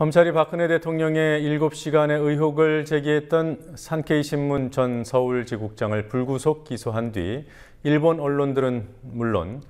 검찰이 박근혜 대통령의 7시간의 의혹을 제기했던 산케이 신문 전 서울지국장을 불구속 기소한 뒤 일본 언론들은 물론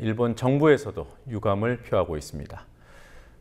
일본 정부에서도 유감을 표하고 있습니다.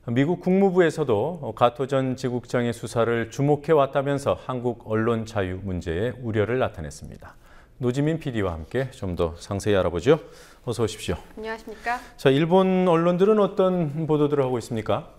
미국 국무부에서도 가토 전 지국장의 수사를 주목해 왔다면서 한국 언론 자유 문제에 우려를 나타냈습니다. 노지민 PD와 함께 좀 더 상세히 알아보죠. 어서 오십시오. 안녕하십니까? 자, 일본 언론들은 어떤 보도들을 하고 있습니까?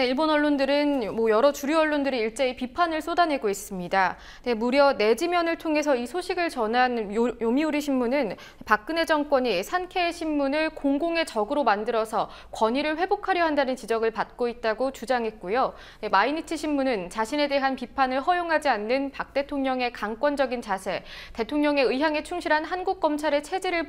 네, 일본 언론들은 뭐 여러 주류 언론들이 일제히 비판을 쏟아내고 있습니다. 네, 무려 내지면을 통해서 이 소식을 전한 요, 요미우리 신문은 박근혜 정권이 산케이 신문을 공공의 적으로 만들어서 권위를 회복하려 한다는 지적을 받고 있다고 주장했고요. 네, 마이니치 신문은 자신에 대한 비판을 허용하지 않는 박 대통령의 강권적인 자세, 대통령의 의향에 충실한 한국 검찰의 체질을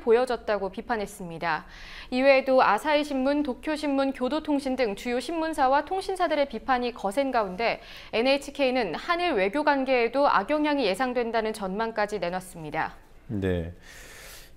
보여줬다고 비판했습니다. 이외에도 아사히 신문, 도쿄 신문, 교도통신 등 주요 신문사와 통신 사들의 비판이 거센 가운데 NHK는 한일 외교 관계에도 악영향이 예상된다는 전망까지 내놨습니다. 네.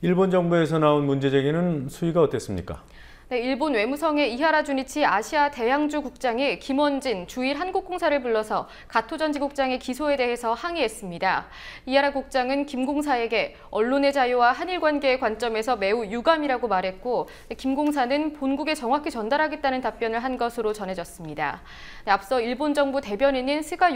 일본 정부에서 나온 문제 제기는 수위가 어땠습니까? 네, 일본 외무성의 이하라 주니치 아시아 대양주 국장이 김원진 주일 한국공사를 불러서 가토전 지국장의 기소에 대해서 항의했습니다. 이하라 국장은 김 공사에게 언론의 자유와 한일 관계의 관점에서 매우 유감이라고 말했고 김 공사는 본국에 정확히 전달하겠다는 답변을 한 것으로 전해졌습니다. 네, 앞서 일본 정부 대변인인 스가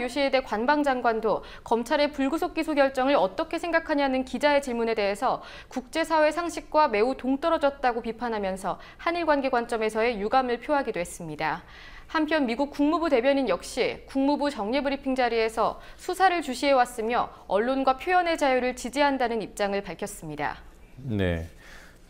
유시에대 관방장관도 검찰의 불구속 기소 결정을 어떻게 생각하냐는 기자의 질문에 대해서 국제사회 상식과 매우 동떨어졌다고 비판하면서 한일 한일 관계 관점에서의 유감을 표하기도 했습니다. 한편 미국 국무부 대변인 역시 국무부 정례 브리핑 자리에서 수사를 주시해왔으며 언론과 표현의 자유를 지지한다는 입장을 밝혔습니다. 네.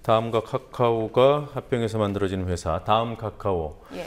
다음과 카카오가 합병해서 만들어진 회사 다음 카카오. 예.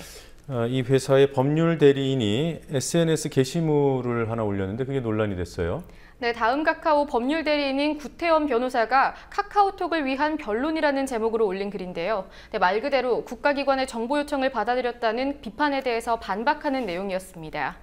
어, 이 회사의 법률 대리인이 SNS 게시물을 하나 올렸는데 그게 논란이 됐어요. 네, 다음 카카오 법률 대리인인 구태원 변호사가 카카오톡을 위한 변론이라는 제목으로 올린 글인데요. 네, 말 그대로 국가기관의 정보 요청을 받아들였다는 비판에 대해서 반박하는 내용이었습니다.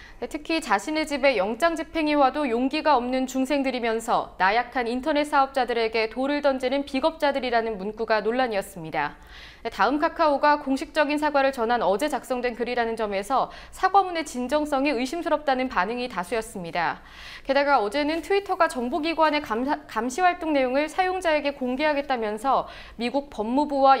네, 특히 자신의 집에 영장 집행이 와도 용기가 없는 중생들이면서 나약한 인터넷 사업자들에게 돌을 던지는 비겁자들이라는 문구가 논란이었습니다. 네, 다음 카카오가 공식적인 사과를 전한 어제 작성된 글이라는 점에서 사과문의 진정성이 의심스럽다는 반응이 다수였습니다. 게다가 어제는 트위터가 정보기관의 감시 활동 내용을 사용자에게 공개하겠다면서 미국 법무부와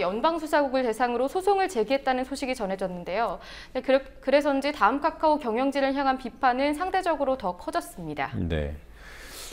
연방수사국을 대상으로 소송을 제기했다는 소식이 전해졌는데요. 네, 그래서인지 다음 카카오 경영진을 향한 향한 비판은 상대적으로 더 커졌습니다. 네.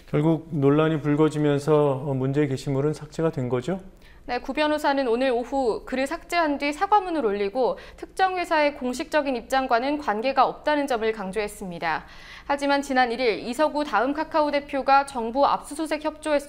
결국 논란이 불거지면서 문제 게시물은 삭제가 된 거죠? 네, 구 변 호사는 오늘 오후 글을 삭제한 뒤 사과문을 올리고 특정 회사의 공식적인 입장과는 관계가 없다는 점을 강조했습니다. 하지만 지난 1일 이서구 다음 카카오 대표가 정부 압수수색 협조에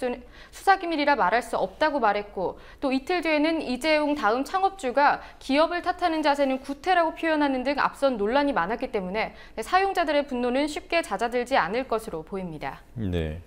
수사기밀이라 말할 수 없다고 말했고 또 이틀 뒤에는 이재용 다음 창업주가 기업을 탓하는 자세는 구태라고 표현하는 등 앞선 논란이 많았기 때문에 사용자들의 분노는 쉽게 잦아들지 않을 것으로 보입니다. 네.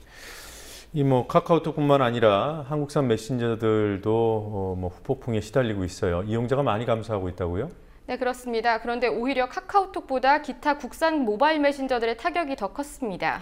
이 뭐 카카오톡뿐만 아니라 한국산 메신저들도 어 뭐 후폭풍에 시달리고 있어요. 이용자가 많이 감소하고 있다고요? 네, 그렇습니다. 그런데 오히려 카카오톡보다 기타 국산 모바일 메신저들의 타격이 더 컸습니다.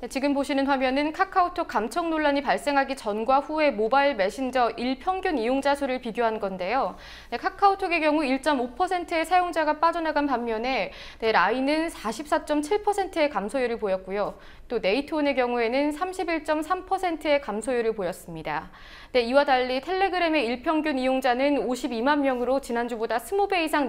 네, 지금 보시는 화면은 카카오톡 감청 논란이 발생하기 전과 후의 모바일 메신저 일평균 이용자 수를 비교한 건데요. 네, 카카오톡의 경우 1.5%의 사용자가 빠져나간 반면에 네, 라인은 44.7%의 감소율을 보였고요. 또 네이트온의 경우에는 31.3%의 감소율을 보였습니다. 네, 이와 달리 텔레그램의 일평균 이용자는 52만 명으로 지난주보다 20배 이상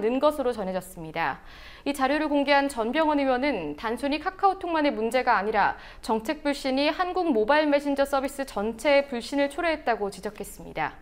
는 것으로 전해졌습니다. 이 자료를 공개한 전병원 의원은 단순히 카카오톡만의 문제가 아니라 정책 불신이 한국 모바일 메신저 서비스 전체의 불신을 초래했다고 지적했습니다.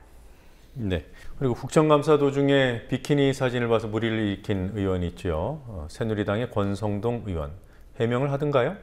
네. 그리고 국정감사 도중에 비키니 사진을 봐서 무리를 일으킨 의원이 있죠. 어, 새누리당의 권성동 의원. 해명을 하던가요?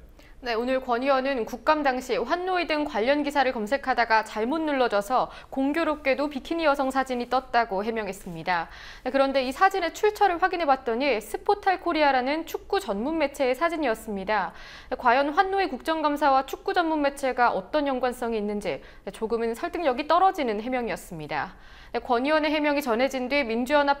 네, 오늘 권 의원은 국감 당시 환노이 등 관련 기사를 검색하다가 잘못 눌러져서 공교롭게도 비키니 여성 사진이 떴다고 해명했습니다. 네, 그런데 이 사진의 출처를 확인해봤더니 스포탈 코리아라는 축구 전문 매체의 사진이었습니다. 네, 과연 환노이 국정감사와 축구 전문 매체가 어떤 연관성이 있는지 조금은 설득력이 떨어지는 해명이었습니다. 네, 권 의원의 해명이 전해진 뒤 민주연합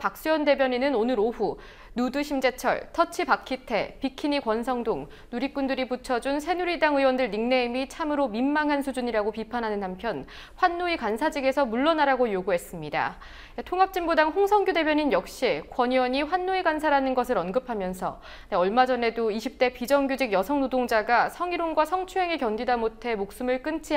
박수현 대변인은 오늘 오후 누드 심재철, 터치 박희태, 비키니 권성동, 누리꾼들이 붙여준 새누리당 의원들 닉네임이 참으로 민망한 수준이라고 비판하는 한편 환노위 간사직에서 물러나라고 요구했습니다. 네, 통합진보당 홍성규 대변인 역시 권 의원이 환노위 간사라는 것을 언급하면서 네, 얼마 전에도 20대 비정규직 여성 노동자가 성희롱과 성추행에 견디다 못해 목숨을 끊지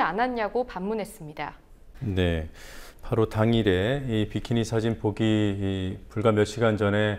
않았냐고 반문했습니다. 네. 바로 당일에 이 비키니 사진 보기 불과 몇 시간 전에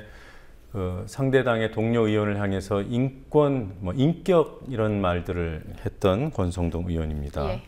그 상대당의 동료 의원을 향해서 인권, 뭐 인격 이런 말들을 했던 권성동 의원입니다. 예.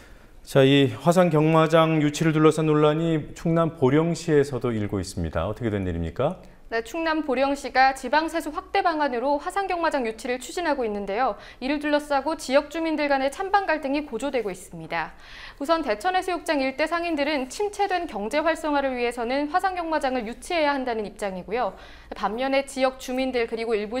자, 이 화상 경마장 유치를 둘러싼 논란이 충남 보령시에서도 일고 있습니다. 어떻게 된 일입니까? 네, 충남 보령시가 지방세수 확대 방안으로 화상경마장 유치를 추진하고 있는데요. 이를 둘러싸고 지역 주민들 간의 찬반 갈등이 고조되고 있습니다. 우선 대천해수욕장 일대 상인들은 침체된 경제 활성화를 위해서는 화상경마장을 유치해야 한다는 입장이고요. 반면에 지역 주민들 그리고 일부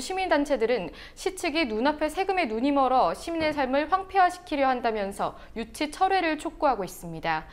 시민단체들은 시 측이 눈앞에 세금에 눈이 멀어 시민의 삶을 황폐화시키려 한다면서 유치 철회를 촉구하고 있습니다.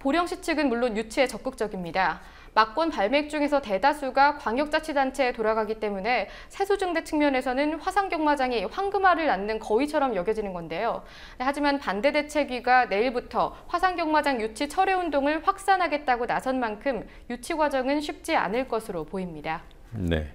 보령시 측은 물론 유치에 적극적입니다. 막권 발맥 중에서 대다수가 광역자치단체에 돌아가기 때문에 세수증대 측면에서는 화상경마장이 황금알을 낳는 거위처럼 여겨지는 건데요. 네, 하지만 반대 대책위가 내일부터 화상경마장 유치 철회 운동을 확산하겠다고 나선 만큼 유치 과정은 쉽지 않을 것으로 보입니다. 네.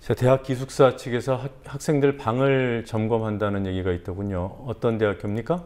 자, 대학 기숙사 측에서 학, 학생들 방을 점검한다는 얘기가 있더군요. 어떤 대학교입니까?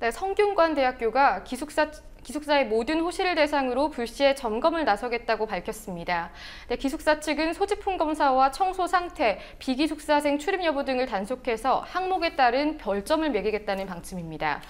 네, 성균관 대학교가 기숙사 기숙사의 모든 호실을 대상으로 불시에 점검을 나서겠다고 밝혔습니다. 네, 기숙사 측은 소지품 검사와 청소 상태, 비기숙사생 출입 여부 등을 단속해서 항목에 따른 별점을 매기겠다는 방침입니다.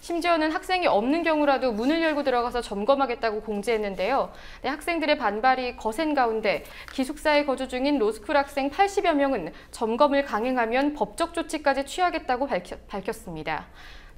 심지어는 학생이 없는 경우라도 문을 열고 들어가서 점검하겠다고 공지했는데요. 네, 학생들의 반발이 거센 가운데 기숙사에 거주 중인 로스쿨 학생 80여 명은 점검을 강행하면 법적 조치까지 취하겠다고 밝혔, 밝혔습니다.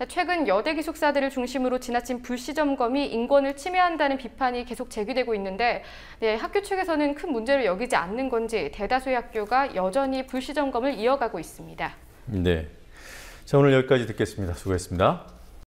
최근 여대 기숙사들을 중심으로 지나친 불시 점검이 인권을 침해한다는 비판이 계속 제기되고 있는데 네, 학교 측에서는 큰 문제를 여기지 않는 건지 대다수의 학교가 여전히 불시 점검을 이어가고 있습니다. 네. 자, 오늘 여기까지 듣겠습니다. 수고했습니다.